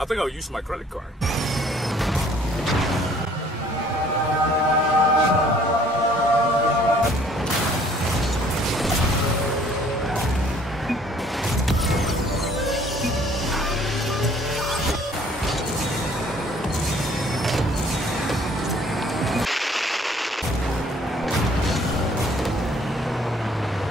I think I'll use my credit card.